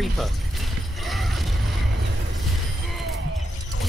Reaper.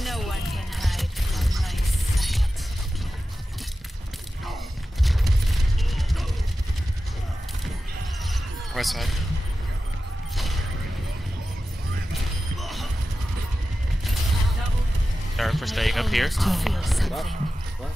No one can hide from my sight. Right side. Sorry for staying up here. To feel What? something. What?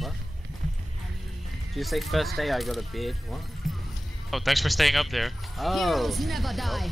What? Did you say first day I got a beard? What? Oh, thanks for staying up there. Oh. never die.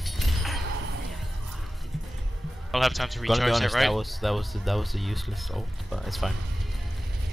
I'll have time to Gonna recharge be that, honest, right? that was that was that was a useless ult, but it's fine.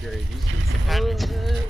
You're a useless. Oh,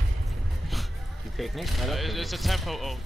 You picnic? I Uh, don't it's, it's a tempo. Oh,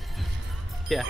Yeah.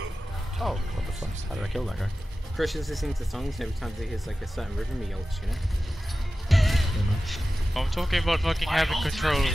Oh, what the fuck? How did I kill that guy? Christian's listening to songs and every time he hears like a certain rhythm he yells, you know? You? I'm talking about fucking having control in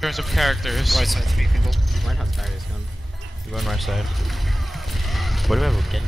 terms of characters. Right side, three people. Reinhardt's barrier's gone. You go on my side. What do we have with Genji?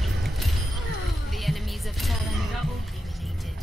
The enemies of Talon will be eliminated.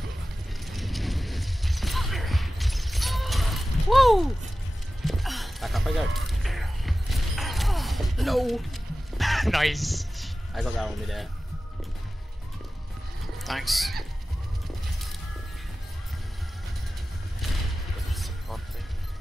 Woo! Back up I go. No! nice. I got that on me there. Thanks.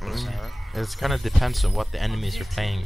Mm. It kind of depends on what the enemies are playing.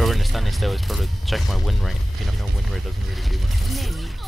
If I were in a still, it's probably check my win rate. You know, you know win rate doesn't really do much.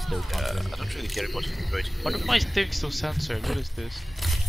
Still Uh. I don't really care about the rating. Why do my sticks still censored? What is this?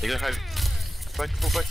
They gonna have. Back, go back.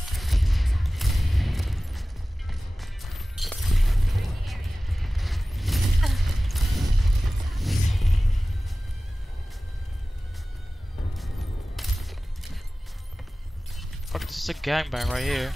Fuck, this is a gangbang right here.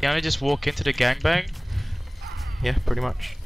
Can I just walk into the gangbang? Yeah, pretty much.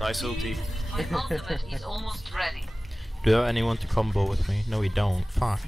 Nice ulti. My ultimate is almost ready. Do you have anyone to combo with me? No, we don't. Fuck.